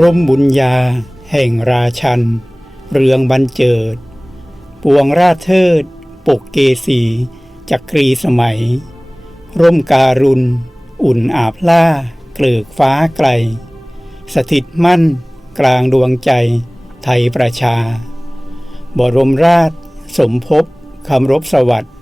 ร่มบุญญา แห่งราชัน เรืองบรรเจิด ปวงราชเทิด ปกเกสีจักรีสมัย ร่มการุณ อุ่นอาบล่า เกลือกฟ้าไกล สถิตมั่น กลางดวงใจ ไทยประชา บรมราช สมภพคำรบสวัสดิ์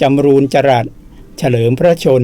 จำรูนจรัสเฉลิมพระชน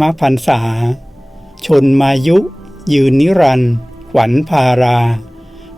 มาพันษา ชนมายุ ยืนนิรันดร์ ขวัญพารา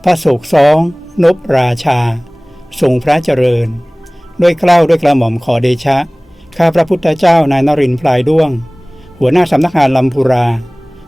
พระโศกซ้อง นบราชา ทรงพระเจริญ ด้วยเกล้าด้วยกระหม่อมขอเดชะ ข้าพระพุทธเจ้านายนรินทร์พลายด้วง หัวหน้าสำนักงานลำพูรา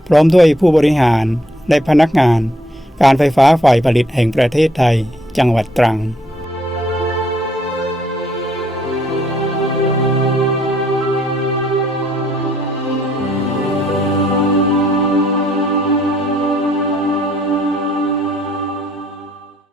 พร้อมด้วยผู้บริหารและพนักงาน การไฟฟ้าฝ่ายผลิตแห่งประเทศไทย จังหวัดตรัง